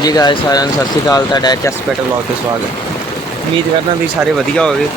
ਹਾਂਜੀ ਗਾਇਸ ਸਾਰਿਆਂ ਨੂੰ ਸਤਿ ਸ਼੍ਰੀ ਅਕਾਲ, ਤੁਹਾਡਾ ਚੈਸਪੇਟ ਵਲੌਗ ਤੇ ਸਵਾਗਤ ਉਮੀਦ ਕਰਦਾ ਵੀ ਸਾਰੇ ਵਧੀਆ ਹੋਗੇ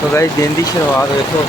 ਸੋ ਗਾਇਸ ਦਿਨ ਦੀ ਸ਼ੁਰੂਆਤ ਵੇਖੋ।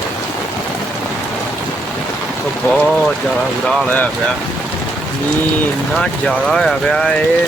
ਸੋ ਬਹੁਤ ਜ਼ਿਆਦਾ ਬੁਰਾ ਹਾਲ ਹੋਇਆ ਪਿਆ। ਮੀਂਹ ਇੰਨਾ ਜ਼ਿਆਦਾ ਹੋਇਆ ਪਿਆ ਇਹ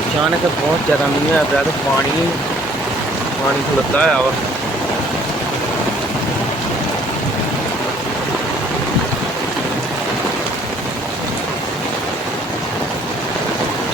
ਅਚਾਨਕ ਬਹੁਤ ਜ਼ਿਆਦਾ ਮੀਂਹ ਹੋਇਆ ਪਿਆ ਤੇ ਪਾਣੀ ਪਾਣੀ ਖਲੋਤਾ ਹੋਇਆ ਵਾ।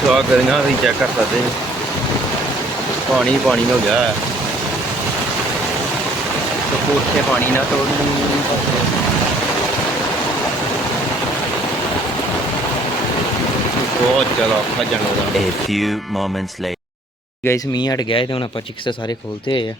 ਸੋ ਆ ਗਲੀਆਂ ਵੀ ਚੈੱਕ ਕਰ ਸਕਦੇ ਜੀ ਪਾਣੀ ਹੀ ਪਾਣੀ ਹੋ ਗਿਆ। ਹੈ ਤੇ ਕੋਠੇ ਪਾਣੀ ਨਾ ਤੋੜਨ ਬਹੁਤ ਜ਼ਿਆਦਾ ਔਖਾ ਜਾਣਾ A few moments later. ਗਾਇਸ ਮੀਂਹ ਹਟ ਗਿਆ ਹੈ ਤੇ ਹੁਣ ਆਪਾਂ ਚਿਕਸ ਸਾਰੇ ਖੋਲਤੇ ਹੋਏ ਆ।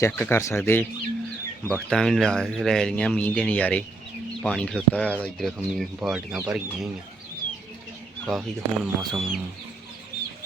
ਚੈੱਕ ਕਰ ਸਕਦੇ ਵਕਤਾਂ ਵੀ ਲਾ ਰਹੀਆਂ ਮੀਂਹ ਦੇ ਨਜ਼ਾਰੇ। ਪਾਣੀ ਖਲੋਤਾ ਹੋਇਆ ਇੱਧਰ ਮੀਂਹ ਬਾਲਟੀਆਂ ਭਰ ਗਈਆਂ ਹੋਈਆਂ। ਕਾਫੀ ਹੁਣ ਮੌਸਮ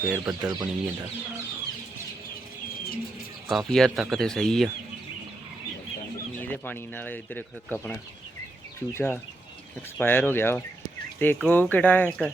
ਫੇਰ ਬੱਦਲ ਬਣੀ ਜਾਂਦਾ। ਕਾਫੀ ਹੱਦ ਤੱਕ ਤੇ ਸਹੀ ਆ। ਮੀਂਹ ਦੇ ਪਾਣੀ ਨਾਲ ਇੱਧਰ ਇੱਕ ਆਪਣਾ ਚੂਚਾ ਐਕਸਪਾਇਰ ਹੋ ਗਿਆ ਵਾ। ਤੇ ਇੱਕ ਉਹ ਕਿਹੜਾ ਹੈ? ਇੱਕ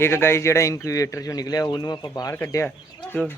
ਇੱਕ ਗਾਈ ਜਿਹੜਾ ਇਨਕਿਊਬੇਟਰ ਚੋਂ ਨਿਕਲਿਆ, ਉਹਨੂੰ ਆਪਾਂ ਬਾਹਰ ਕੱਢਿਆ। ਤੇ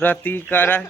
ਰਾਤੀ ਕਰ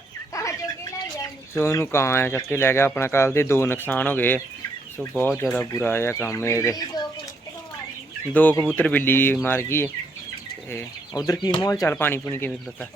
ਸੋ ਉਹਨੂੰ ਕਾਂ ਆ ਚੱਕ ਕੇ ਲੈ ਗਿਆ। ਆਪਣਾ ਕੱਲ ਦੇ ਦੋ ਨੁਕਸਾਨ ਹੋ ਗਏ। ਸੋ ਬਹੁਤ ਜ਼ਿਆਦਾ ਬੁਰਾ ਆ ਕੰਮ ਇਹਦੇ। ਦੋ ਕਬੂਤਰ ਬਿੱਲੀ ਮਾਰ ਗਈ ਤੇ ਉਧਰ ਕੀ ਮਾਹੌਲ ਚੱਲ? ਪਾਣੀ ਪੂਣੀ ਕਿਵੇਂ ਖਲੋਤਾ?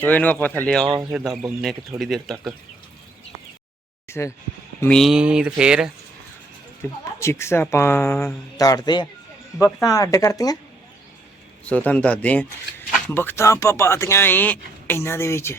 ਸੋ ਇਹਨੂੰ ਆਪਾਂ ਥੱਲੇ ਆਓ, ਫਿਰ ਦੱਬਨੇ ਕਿ ਥੋੜੀ ਦੇਰ ਤੱਕ। ਇਸ ਮੀਂਹ ਤੇ ਫੇਰ ਚਿਕਸ ਆਪਾਂ ਤਾੜਦੇ ਆ ਬਖਤਾਂ ਅੱਡ ਕਰਤੀਆਂ? ਸੋ ਤੁਹਾਨੂੰ ਦੱਸਦੇ ਆ ਬਖਤਾਂ ਆਪਾਂ ਪਾਤੀਆਂ ਏ ਇਹਨਾਂ ਦੇ ਵਿੱਚ।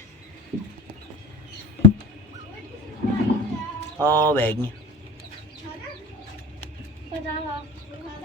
ਆ ਬਹਿ ਗਈਆਂ।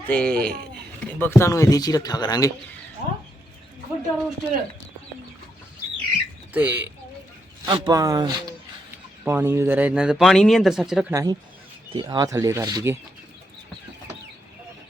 ਤੇ ਬਖਤਾਂ ਨੂੰ ਇਹਦੇ ਚ ਹੀ ਰੱਖਿਆ ਕਰਾਂਗੇ। ਤੇ ਆਪਾਂ ਪਾਣੀ ਵਗੈਰਾ ਇਹਨਾਂ ਦੇ ਪਾਣੀ ਨਹੀਂ ਅੰਦਰ ਸੱਚ ਰੱਖਣਾ ਸੀ, ਤੇ ਆਹ ਥੱਲੇ ਕਰ ਦਈਏ।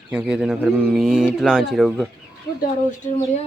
ਕਿਉਂਕਿ ਇਹਦੇ ਨਾਲ ਫਿਰ ਮੀਂਹ ਢਲਾਣ ਚ ਹੀ ਰਹੂਗਾ। ਵੱਡਾ ਰੋਸਟਰ ਮਰਿਆ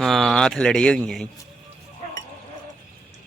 ਹਾਂ ਆ ਥੱਲੜੀ ਹੋ ਗਈਆਂ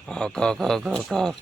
ਆ ਕਾ ਕਾ ਕਾ ਕਾ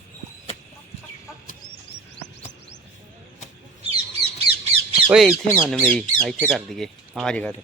ਓਏ ਇੱਥੇ ਮੰਨ ਮੇਰੀ ਆ ਇੱਥੇ ਕਰ ਦਈਏ ਆ ਜਗ੍ਹਾ ਤੇ।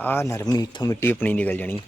ਆ ਨਰਮੀ ਇੱਥੋਂ ਮਿੱਟੀ ਆਪਣੀ ਨਿਕਲ ਜਾਣੀ।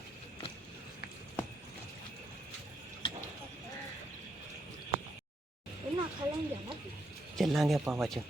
ਚੱਲਾਂਗੇ ਆਪਾਂ ਬਾਅਦ ਚ।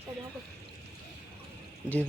ਜੇ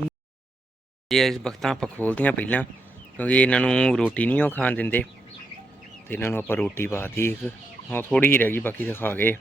ਜੇ ਇਸ ਵਕਤਾਂ ਆਪਾਂ ਖੋਲਦੀਆਂ ਪਹਿਲਾਂ ਕਿਉਂਕਿ ਇਹਨਾਂ ਨੂੰ ਰੋਟੀ ਨਹੀਂ ਉਹ ਖਾਣ ਦਿੰਦੇ ਤੇ ਇਹਨਾਂ ਨੂੰ ਆਪਾਂ ਰੋਟੀ ਪਾਤੀ ਇੱਕ। ਹਾਂ ਥੋੜੀ ਜਿਹੀ ਰਹਿ ਗਈ ਬਾਕੀ ਤਾਂ ਖਾ ਗਏ।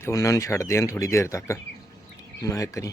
ਤੇ ਉਹਨਾਂ ਨੂੰ ਛੱਡਦੇ ਹਾਂ ਥੋੜੀ ਦੇਰ ਤੱਕ। ਮੈਂ ਇੱਕ ਨਹੀਂ।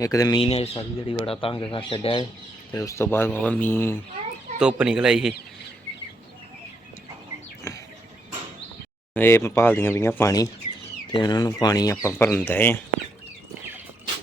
ਇੱਕ ਤੇ ਮੀਂਹ ਨੇ ਸਾਰੀ ਜਿਹੜੀ ਬੜਾ ਤੰਗ ਕਰ ਛੱਡਿਆ ਹੈ ਤੇ ਉਸ ਤੋਂ ਬਾਅਦ ਬਾਬਾ ਮੀਂਹ ਧੁੱਪ ਨਿਕਲ ਆਈ ਸੀ। ਇਹ ਭਾਲਦੀਆਂ ਪਈਆਂ ਪਾਣੀ, ਤੇ ਉਹਨਾਂ ਨੂੰ ਪਾਣੀ ਆਪਾਂ ਭਰਨ ਦਏ ਆ।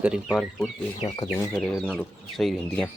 ਕਰੀ ਭਰ ਭੁਰ ਕੇ ਰੱਖਦੇ ਆ, ਫਿਰ ਇਹਨਾਂ ਨੂੰ ਸਹੀ ਰਹਿੰਦੀਆਂ।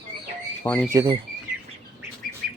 ਪਾਣੀ ਚ ਤੇ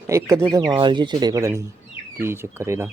ਇੱਕ ਦੇ ਤਾਂ ਵਾਲ ਜਿਹੇ ਝੜੇ ਪਤਾ ਨਹੀਂ ਕੀ ਚੱਕਰ ਇਹਦਾ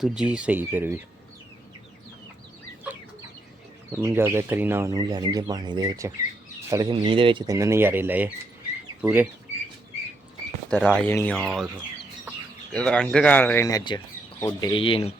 ਦੂਜੀ ਸਹੀ ਫਿਰ ਵੀ। ਮੈਨੂੰ ਜ਼ਿਆਦਾ ਕਰੀ ਨਾ ਨੂੰ ਲੈਣਗੇ ਪਾਣੀ ਦੇ ਵਿੱਚ। ਤੜਕੇ ਮੀਂਹ ਦੇ ਵਿੱਚ ਤੇ ਇਹਨਾਂ ਨਜ਼ਾਰੇ ਲਏ ਪੂਰੇ। ਤਰਾਜਣੀਆਂ ਰੰਗ ਕਰ ਰਹੇ ਨੇ ਅੱਜ, ਖੋਡੇ ਜੇ ਨੂੰ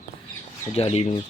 ਜਾਲੀ ਨੂੰ।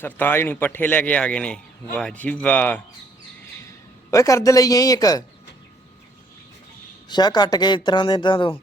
ਸਰਤਾਜ ਨਹੀਂ ਪੱਠੇ ਲੈ ਕੇ ਆ ਗਏ ਨੇ। ਵਾਹ ਜੀ ਵਾਹ। ਓਏ ਕਰ ਦੇ ਲਈ ਇੱਕ। ਸ਼ਾ ਕੱਟ ਕੇ ਇਸ ਤਰ੍ਹਾਂ ਦੇ ਤਾਂ ਤੋਂ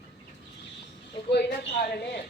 ਕੋਈ ਨਾ ਖਾ ਲੈਣੇ ਆ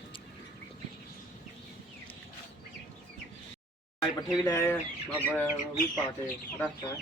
ਅੱਜ ਪੱਠੇ ਵੀ ਲੈ ਆਏ ਬਾਬਾ ਉਹ ਵੀ ਪਾ ਕੇ ਰੱਖਤਾ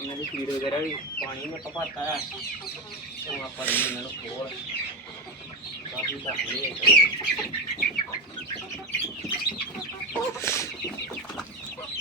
ਇਹਨਾਂ ਦੀ ਫੀਡ ਵਗੈਰਾ ਵੀ ਪਾਣੀ ਮੈਂ ਪਪਾਤਾ ਹੈ ਉਹ ਆਪਾਂ ਨੇ ਇਹਨਾਂ ਨੂੰ ਖੋਲ ਕਾਫੀ ਧੱਕ ਲਏ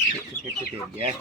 ਫਿੱਟ ਫਿੱਟ ਦੇ ਗਿਆ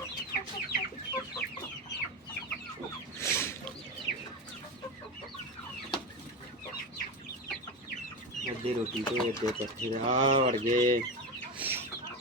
ਅੱਧੀ ਰੋਟੀ ਤੇ ਅੱਧੇ ਪੱਠੇ ਆ ਵੜ ਗਏ।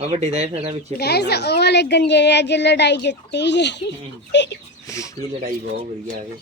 ਆ ਵੱਡੀ ਦਾ ਇਹ ਫਾਇਦਾ ਵਿੱਚ ਹੀ ਗਾਇਸ। ਉਹ ਵਾਲੇ ਗੰਜੇ ਨੇ ਅੱਜ ਲੜਾਈ ਜਿੱਤੀ ਜੀ। ਹਮ, ਜਿੱਤੀ ਲੜਾਈ ਬਹੁਤ ਵਧੀਆ ਹੈ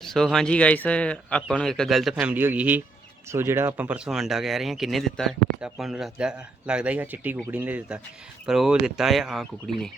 ਸੋ ਹਾਂਜੀ ਗਾਇਸ ਆਪਾਂ ਨੂੰ ਇੱਕ ਗਲਤ ਫੈਮਿਲੀ ਹੋ ਗਈ ਸੀ। ਸੋ ਜਿਹੜਾ ਆਪਾਂ ਪਰਸੋਂ ਅੰਡਾ ਕਹਿ ਰਹੇ ਹਾਂ ਕਿੰਨੇ ਦਿੱਤਾ? ਹੈ? ਤਾਂ ਆਪਾਂ ਨੂੰ ਲੱਗਦਾ ਲੱਗਦਾ ਹੀ ਆ ਚਿੱਟੀ ਕੁਕੜੀ ਨੇ ਦਿੱਤਾ। ਪਰ ਉਹ ਦਿੱਤਾ ਹੈ ਆ ਕੁਕੜੀ ਨੇ।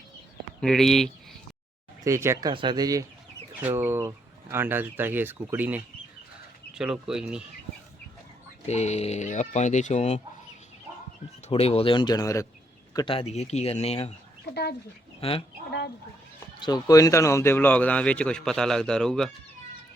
ਜਿਹੜੀ ਤੇ ਚੈੱਕ ਕਰ ਸਕਦੇ ਜੇ। ਸੋ ਆਂਡਾ ਦਿੱਤਾ ਸੀ ਇਸ ਕੁਕੜੀ ਨੇ। ਚਲੋ ਕੋਈ ਨਹੀਂ ਤੇ ਆਪਾਂ ਇਹਦੇ ਚੋਂ ਥੋੜੇ ਬਹੁਤੇ ਹੁਣ ਜਾਨਵਰ ਘਟਾ ਦਈਏ ਕੀ ਕਰਨੇ ਆ? ਕਟਾ ਦੀ ਹਾਂ? ਕਟਾ ਦੀ ਸੋ ਕੋਈ ਨਹੀਂ ਤੁਹਾਨੂੰ ਆਉਂਦੇ ਵਲੌਗ ਦਾ ਵਿੱਚ ਕੁਝ ਪਤਾ ਲੱਗਦਾ ਰਹੂਗਾ।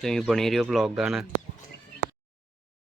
ਤੁਸੀਂ ਬਣੇ ਰਹੋ ਵਲੌਗਾਂ ਨਾਲ।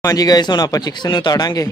ਹਾਂਜੀ ਗਾਇਸ ਹੁਣ ਆਪਾਂ ਚਿਕਸ ਨੂੰ ਤਾੜਾਂਗੇ।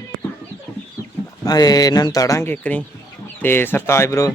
ਆ ਇਹਨਾਂ ਨੂੰ ਤਾੜਾਂਗੇ ਇੱਕ ਨਹੀਂ ਤੇ ਸਰਤਾਜ ਬ్రో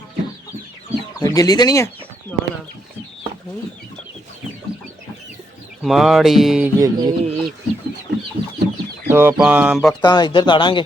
ਗਿੱਲੀ ਤੇ ਨਹੀਂ ਆ ਨਾ ਨਾ ਮਾੜੀ ਜਿਹੀ ਹੈਗੀ ਹੈ। ਸੋ ਆਪਾਂ ਬਖਤਾਂ ਇੱਧਰ ਤਾੜਾਂਗੇ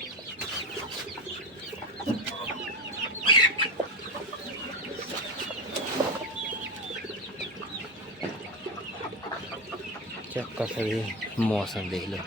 ਚੈੱਕ ਕਰ ਸਕਦੇ ਹੋ। ਮੌਸਮ ਦੇਖ ਲਓ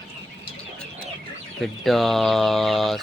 ਕਿੱਡਾ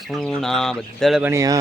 ਸੋਹਣਾ ਬੱਦਲ ਬਣਿਆ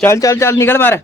ਚੱਲ ਚੱਲ ਚੱਲ ਨਿਕਲ ਬਾਹਰ।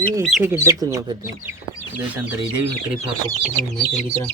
ਇਹ ਇੱਥੇ ਕਿੱਧਰ ਤੁਰੀਆਂ ਫਿਰਦੀਆਂ ਇਹਦੇ ਤੰਦਰ ਇਹਦੇ ਵੀ ਬੱਕਰੀ ਫੱਕ ਘੁੰਮਣੇ ਚੰਗੀ ਤਰ੍ਹਾਂ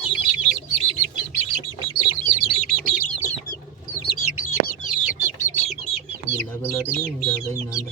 ਗਿੱਲਾ ਗੁੱਲਾ ਤੇ ਨਹੀਂ ਜ਼ਿਆਦਾ ਇੰਨਾ ਦਾ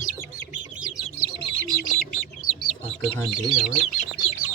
ਫੱਕ ਖਾਂਦੇ ਆ ਓਏ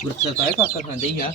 ਗੁਰਸਾ ਤਾਂ ਫੱਕ ਖਾਂਦੇ ਹੀ ਆ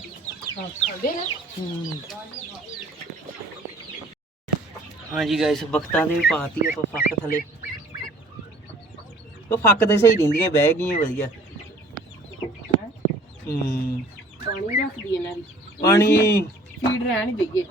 ਖਾਂਦੇ ਨੇ ਹਾਂਜੀ ਗਾਇਸ ਬਖਤਾਂ ਦੇ ਵੀ ਪਾਤੀ ਆਪਾਂ ਫੱਕ ਥੱਲੇ ਉਹ ਫੱਕ ਤੇ ਸਹੀ ਦਿੰਦੀਆਂ ਬਹਿ ਗਈਆਂ ਵਧੀਆ ਹੂੰ। ਪਾਣੀ ਇਹਨਾਂ ਦੀ। ਪਾਣੀ। ਫੀਡ ਰਹਿਣ ਹੀ ਦੇਈਏ।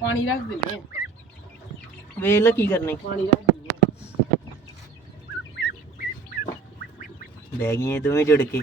ਪਾਣੀ ਰੱਖ ਦਿੰਦੇ ਆ। ਵੇਲ ਕੀ ਕਰਨੀ ਪਾਣੀ ਰੱਖ ਦਿੰਦੇ ਆ। ਬਹਿ ਗਈਆਂ ਦੋਵੇਂ ਜੁੜ ਕੇ।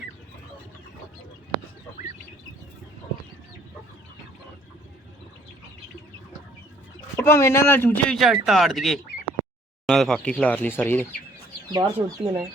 ਉਹ ਭਾਵੇਂ ਇਹਨਾਂ ਨਾਲ ਚੂਚੇ ਵੀ ਚੱਟ ਤਾੜ ਦਈਏ। ਉਹਨਾਂ ਦੇ ਫਾਕੀ ਖਿਲਾਰ ਲਈ ਸਾਰੀ ਦੇ। ਬਾਹਰ ਸੁੱਟਤੀ ਨਾ।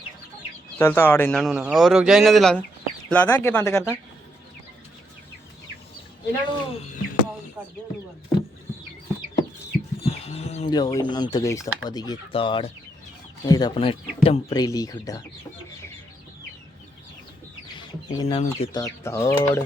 ਚੱਲ ਤਾੜ ਇਹਨਾਂ ਨੂੰ ਨਾ। ਔਰ ਰੁਕ ਜਾ ਇਹਨਾਂ ਦੇ ਲਾ। ਦੇ ਲਾ ਦਾਂ ਅੱਗੇ ਬੰਦ ਕਰਦਾ। ਇਹਨਾਂ ਨੂੰ ਕੱਢ ਦੇ ਉਹਨੂੰ ਬੰਦ। ਲੋ ਇਹਨਾਂ ਨੂੰ ਤਾਂ ਗਈ ਸਤਾ ਪਾ ਦਈਏ ਤਾੜ। ਇਹ ਤਾਂ ਆਪਣਾ ਟੈਂਪਰੇਰੀ ਖੁੱਡਾ ਇਹਨਾਂ ਨੂੰ ਦਿੱਤਾ ਤਾੜ।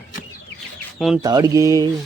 ਹੁਣ ਤਾੜ ਗਏ।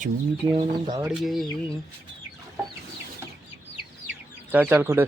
ਚੂਟਿਆਂ ਨੂੰ ਤਾੜ ਗਏ। ਚੱਲ ਚੱਲ ਖੁੱਡ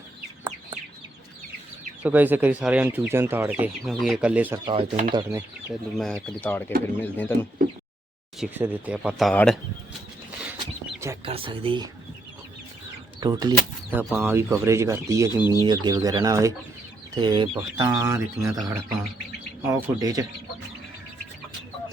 ਸੋ ਗਾਇਸ ਕਰੀ ਸਾਰਿਆਂ ਨੂੰ ਚੂਚਿਆਂ ਤਾੜ ਕੇ, ਕਿਉਂਕਿ ਇਹ ਇਕੱਲੇ ਸਰਤਾਜ ਤੋਂ ਨਹੀਂ ਤੜਨੇ। ਤੇ ਮੈਂ ਕਦੀ ਤਾੜ ਕੇ ਫਿਰ ਮਿਲਦੇ ਹਾਂ ਤੁਹਾਨੂੰ। ਚਿਕਸ ਦਿੱਤੇ ਆਪਾਂ ਤਾੜ। ਚੈੱਕ ਕਰ ਸਕਦੇ ਜੀ। ਟੋਟਲੀ ਆਪਾਂ ਵੀ ਕਵਰੇਜ ਕਰਤੀ ਹੈ ਕਿ ਮੀਂਹ ਅੱਗੇ ਵਗੈਰਾ ਨਾ ਹੋਏ। ਤੇ ਬਖਤਾਂ ਦਿੱਤੀਆਂ ਤਾੜ ਆਪਾਂ ਆਹ ਖੁੱਡੇ 'ਚ।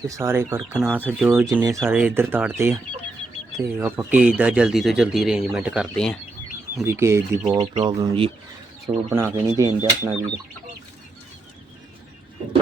ਤੇ ਸਾਰੇ ਕੜਕਨਾਥ ਜੋ ਜਿੰਨੇ ਸਾਰੇ ਇੱਧਰ ਤਾੜਦੇ ਆ, ਤੇ ਆਪਾਂ ਕੇਜ ਦਾ ਜਲਦੀ ਤੋਂ ਜਲਦੀ ਅਰੇਂਜਮੈਂਟ ਕਰਦੇ ਆ। ਕਿਉਂਕਿ ਕੇਜ ਦੀ ਬਹੁਤ ਪ੍ਰੋਬਲਮ ਜੀ। ਸੋ ਬਣਾ ਕੇ ਨਹੀਂ ਦੇਣ ਦਿਆ ਆਪਣਾ ਵੀਰ।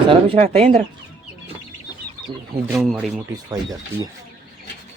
ਸਾਰਾ ਕੁਝ ਰੱਖਤਾ ਹੈ ਅੰਦਰ? ਇਧਰੋਂ ਮਾੜੀ ਮੋਟੀ ਸਫ਼ਾਈ ਕਰਤੀ ਹੈ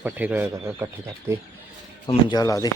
ਪੱਠੇ ਕਰ ਕਰ- ਇਕੱਠੇ ਕਰਤੇ। ਉਹ ਮੰਜਾ ਲਾ ਦੇ।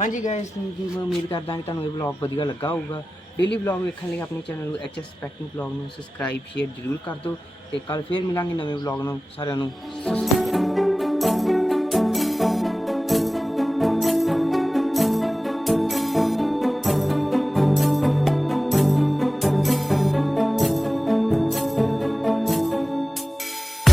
ਹਾਂਜੀ ਗਾਇਸ ਜੀ ਮੈਂ ਉਮੀਦ ਕਰਦਾ ਕਿ ਤੁਹਾਨੂੰ ਇਹ ਵਲੌਗ ਵਧੀਆ ਲੱਗਾ ਹੋਊਗਾ। ਡੇਲੀ ਵਲੌਗ ਵੇਖਣ ਲਈ ਆਪਣੇ ਚੈਨਲ ਨੂੰ ਐਚਐਸ ਪੈਕਿੰਗ ਵਲੌਗ ਨੂੰ ਸਬਸਕ੍ਰਾਈਬ ਸ਼ੇਅਰ ਜ਼ਰੂਰ ਕਰ ਦਿਓ ਤੇ ਕੱਲ ਫੇਰ ਮਿਲਾਂਗੇ ਨਵੇਂ ਵਲੌਗ ਨੂੰ। ਸਾਰਿਆਂ ਨੂੰ